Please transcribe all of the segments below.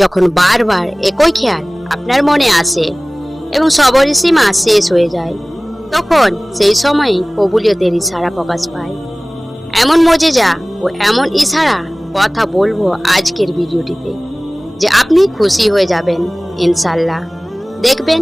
যখন বারবার একই খেয়াল আপনার মনে আসে এবং সবরই সীমা শেষ হয়ে যায়, তখন সেই সময় কবুলিয়তের ইশারা প্রকাশ পায়। এমন মজেজা ও এমন ইশারা কথা বলব আজকের ভিডিওটিতে যে আপনি খুশি হয়ে যাবেন ইনশাল্লাহ দেখবেন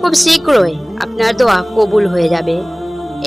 খুব শীঘ্রই আপনার দোয়া কবুল হয়ে যাবে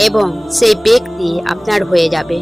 এবং সেই ব্যক্তি আপনার হয়ে যাবে।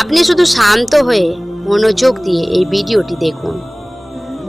আপনি শুধু শান্ত হয়ে মনোযোগ দিয়ে এই ভিডিওটি দেখুন।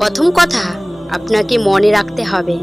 প্রথম কথা আপনাকে মনে রাখতে হবে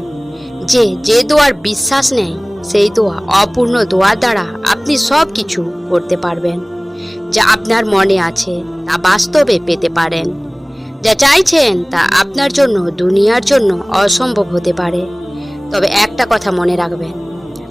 যে যে দোয়ার বিশ্বাস নেই, সেই দোয়া অপূর্ণ দোয়ার দ্বারা আপনি সব কিছু করতে পারবেন। যা আপনার মনে আছে তা বাস্তবে পেতে পারেন। যা চাইছেন তা আপনার জন্য, দুনিয়ার জন্য অসম্ভব হতে পারে। তবে একটা কথা মনে রাখবেন,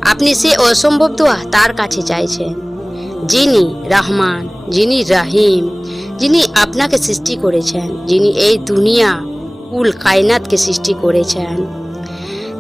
আপনি সে অসম্ভব দোয়া তার কাছে চাইছেন। যিনি রহমান, যিনি রাহিম, যিনি আপনাকে সৃষ্টি করেছেন, যিনি এই দুনিয়া কুল কায়নাতকে সৃষ্টি করেছেন।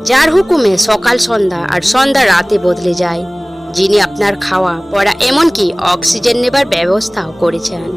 যার হুকুমে সকাল সন্ধ্যা আর সন্ধ্যা রাতে বদলে যায়। যিনি আপনার খাওয়া, পড়া, এমনকি অক্সিজেন নেবার ব্যবস্থাও করেছেন।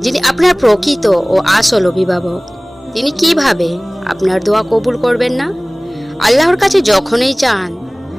যিনি আপনার প্রকৃত ও আসল অভিভাবক, তিনি কীভাবে আপনার দোয়া কবুল করবেন না? আল্লাহর কাছে যখনই চান,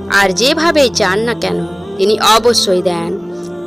আর যেভাবেই চান না কেন, তিনি অবশ্যই দেন।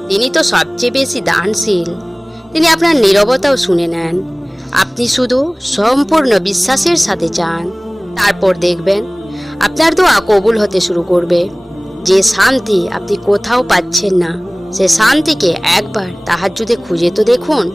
তিনি তো সবচেয়ে বেশি দানশীল। তিনি আপনার নীরবতাও শুনে নেন। আপনি শুধু সম্পূর্ণ বিশ্বাসের সাথে চান তারপর দেখবেন আপনার দোয়া কবুল হতে শুরু করবে। যে শান্তি আপনি কোথাও পাচ্ছেন না, সে শান্তিকে একবার তাহাজ্জুদে খুঁজে তো দেখুন।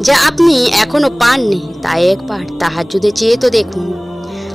যা আপনি এখনও পাননি, তা একবার তাহাজ্জুদে চেয়ে তো দেখুন।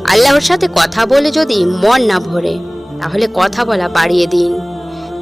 আল্লাহর সাথে কথা বলে যদি মন না ভরে, তাহলে কথা বলা বাড়িয়ে দিন।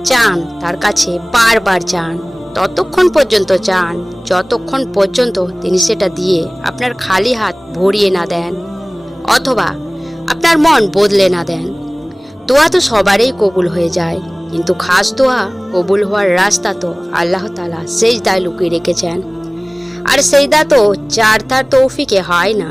চান তার কাছে বারবার চান ততক্ষণ পর্যন্ত চান, যতক্ষণ পর্যন্ত তিনি সেটা দিয়ে আপনার খালি হাত ভরিয়ে না দেন, অথবা আপনার মন বদলে না দেন। দোয়া তো সবারই কবুল হয়ে যায়, কিন্তু খাস দোয়া কবুল হওয়ার রাস্তা তো আল্লাহ তালা সেই দায় লুকিয়ে রেখেছেন। আর সেইদা তো যার তার তৌফিকে হয় না।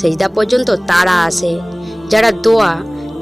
সেইদা পর্যন্ত তারা আসে যারা দোয়া,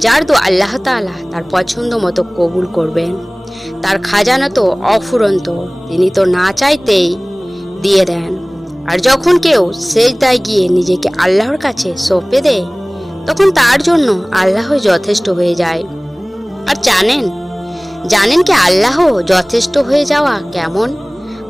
যার দোয়া আল্লাহ তাআলা তার পছন্দ মতো কবুল করবেন। তার খাজানা তো অফুরন্ত। তিনি তো না চাইতেই দিয়ে দেন। আর যখন কেউ সেজদায় গিয়ে নিজেকে আল্লাহর কাছে সঁপে দেয়, তখন তার জন্য আল্লাহ যথেষ্ট হয়ে যায়। আর জানেন? জানেন কি আল্লাহ যথেষ্ট হয়ে যাওয়া কেমন?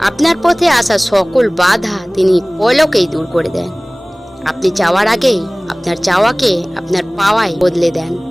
আপনার পথে আসা সকল বাধা তিনি পলকেই দূর করে দেন। আপনি চাওয়ার আগেই আপনার চাওয়াকে আপনার পাওয়ায় বদলে দেন।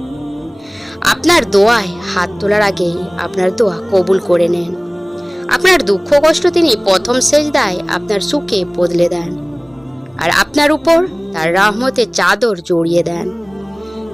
আপনার দোয়ায় হাত তোলার আগেই আপনার দোয়া কবুল করে নেন। আপনার দুঃখ কষ্ট তিনি প্রথম সেজদায় আপনার সুখে বদলে দেন। আর আপনার উপর তার রহমতের চাদর জড়িয়ে দেন।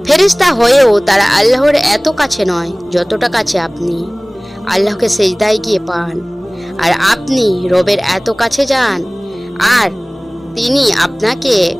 ফেরিস্তা হয়েও তারা আল্লাহর এত কাছে নয় যতটা কাছে আপনি। আল্লাহকে সেজদায় গিয়ে পান। আর আপনি রবের এত কাছে যান। আর তিনি আপনাকে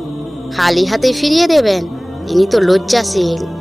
খালি হাতে ফিরিয়ে দেবেন। তিনি তো লজ্জাশীল।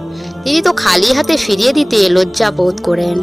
তিনি তো খালি হাতে ফিরিয়ে দিতে লজ্জা বোধ করেন।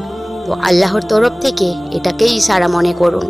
তো আল্লাহর তরফ থেকে এটাকেই ইশারা মনে করুন।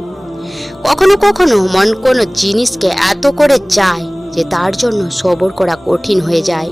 কখনো কখনো মন কোনো জিনিসকে এত করে চায় যে তার জন্য সবর করা কঠিন হয়ে যায়।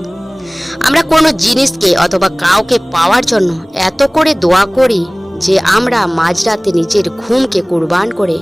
আমরা কোনো জিনিসকে অথবা কাউকে পাওয়ার জন্য এত করে দোয়া করি যে আমরা মাঝরাতে নিজের ঘুমকে কুরবান করে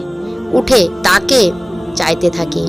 উঠে তাকে চাইতে থাকি।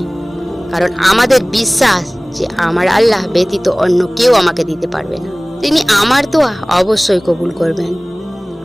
কারণ আমাদের বিশ্বাস যে আমার আল্লাহ ব্যতীত অন্য কেউ আমাকে দিতে পারবে না। তিনি আমার দোয়া অবশ্যই কবুল করবেন।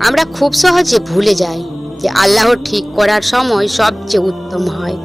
আমরা খুব সহজে ভুলে যাই যে আল্লাহ ঠিক করার সময় সবচেয়ে উত্তম হয়।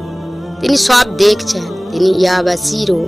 তিনি সব দেখছেন, তিনি ইয়াবা সিরো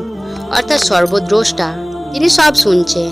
অর্থাৎ সর্বদ্রষ্টা, তিনি সব শুনছেন।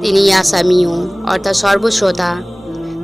তিনি ইয়াসামিও অর্থাৎ সর্বশ্রোতা,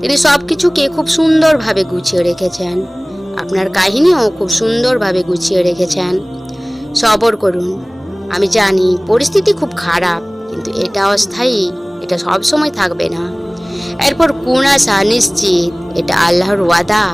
তিনি সব কিছুকে খুব সুন্দরভাবে গুছিয়ে রেখেছেন। আপনার কাহিনীও খুব সুন্দরভাবে গুছিয়ে রেখেছেন। সবর করুন। আমি জানি পরিস্থিতি খুব খারাপ, কিন্তু এটা অস্থায়ী। এটা সব সময় থাকবে না। এরপর কোন আশা নিশ্চিত, এটা আল্লাহর ওয়াদা।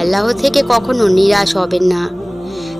আল্লাহ থেকে কখনো নিরাশ হবেন না।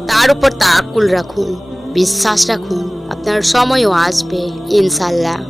তার উপর তাকুল রাখুন, বিশ্বাস রাখুন, আপনার সময়ও আসবে ইনশাল্লাহ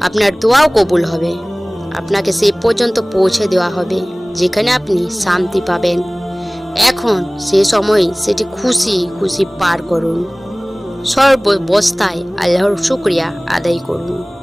আপনার দোয়াও কবুল হবে। আপনাকে সে পর্যন্ত পৌঁছে দেওয়া হবে, যেখানে আপনি শান্তি পাবেন। এখন সে সময় সেটি খুশি খুশি পার করুন। সর্ববস্থায় আল্লাহর শুক্রিয়া আদায় করুন।